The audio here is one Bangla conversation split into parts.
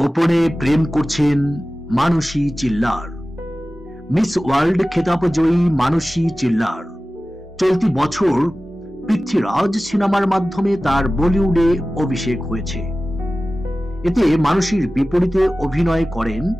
গোপনে প্রেম করছেন মানসী চিল্লার। মিস ওয়ার্ল্ড খেতাব জয়ী মানসী চিল্লার। চলতি বছর পৃথ্বীরাজ সিনেমার মাধ্যমে তার বলিউডে অভিষেক হয়েছে। এতে মানসীর বিপরীতে অভিনয় করেন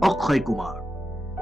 অক্ষয় কুমার।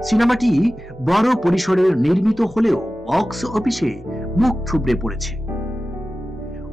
সিনেমাটি বড় পরিসরে নির্মিত হলেও বক্স অফিসে মুখ থুবড়ে পড়েছে।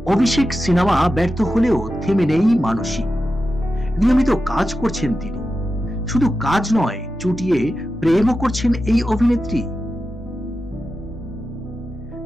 অভিষেক সিনেমা ব্যর্থ হলেও থেমে নেই মানসী। নিয়মিত কাজ করছেন তিনি। শুধু কাজ নয়, চুটিয়ে প্রেমও করছেন এই অভিনেত্রী।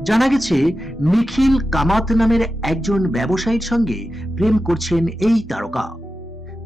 জানা গেছে, নিখিল কামাত নামের একজন ব্যবসায়ীর সঙ্গে প্রেম করছেন এই তারকা।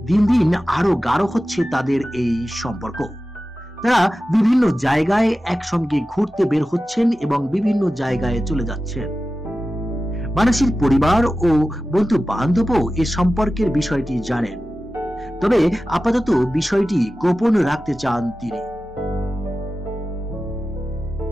দিন দিন আরও গাঢ় হচ্ছে তাদের এই সম্পর্ক। তারা বিভিন্ন জায়গায় একসঙ্গে ঘুরতে বের হচ্ছেন এবং বিভিন্ন জায়গায় চলে যাচ্ছেন। মানসীর পরিবার ও বন্ধু বান্ধবও এ সম্পর্কের বিষয়টি জানেন। তবে আপাতত বিষয়টি গোপন রাখতে চান তিনি।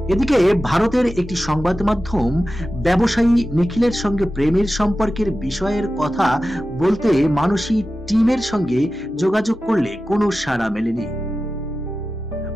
এদিকে ভারতের একটি সংবাদ মাধ্যম ব্যবসায়ী নিখিলের সঙ্গে প্রেমের সম্পর্কের বিষয়ের কথা বলতে মানসী টিমের সঙ্গে যোগাযোগ করলে কোনো সাড়া মেলেনি।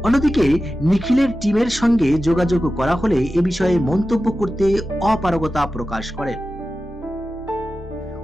অন্যদিকে নিখিলের টিমের সঙ্গে যোগাযোগ করা হলে এ বিষয়ে মন্তব্য করতে অপারগতা প্রকাশ করেন।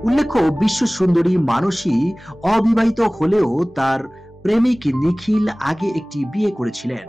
উল্লেখ্য বিশ্ব সুন্দরী মানসী অবিবাহিত হলেও তার প্রেমিক নিখিল আগে একটি বিয়ে করেছিলেন।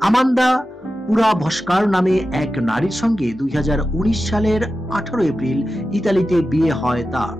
আমান্দা পুরা ভস্কার নামে এক নারীর সঙ্গে দুই হাজার উনিশ সালের আঠারো এপ্রিল ইতালিতে বিয়ে হয় তার।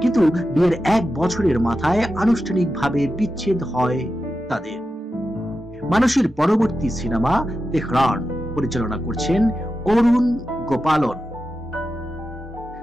কিন্তু বিয়ের এক বছরের মাথায় আনুষ্ঠানিকভাবে বিচ্ছেদ হয় তাদের। মানুষের পরবর্তী সিনেমা, তেহরান, পরিচালনা করছেন অরুণ গোপালন।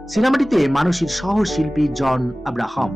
সিনেমাটিতে মানসীর সহশিল্পী জন আব্রাহাম।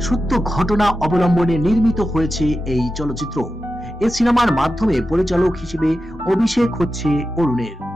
সত্য ঘটনা অবলম্বনে নির্মিত হয়েছে এই চলচ্চিত্র। এ সিনেমার মাধ্যমে পরিচালক হিসেবে অভিষেক হচ্ছে অরুণের।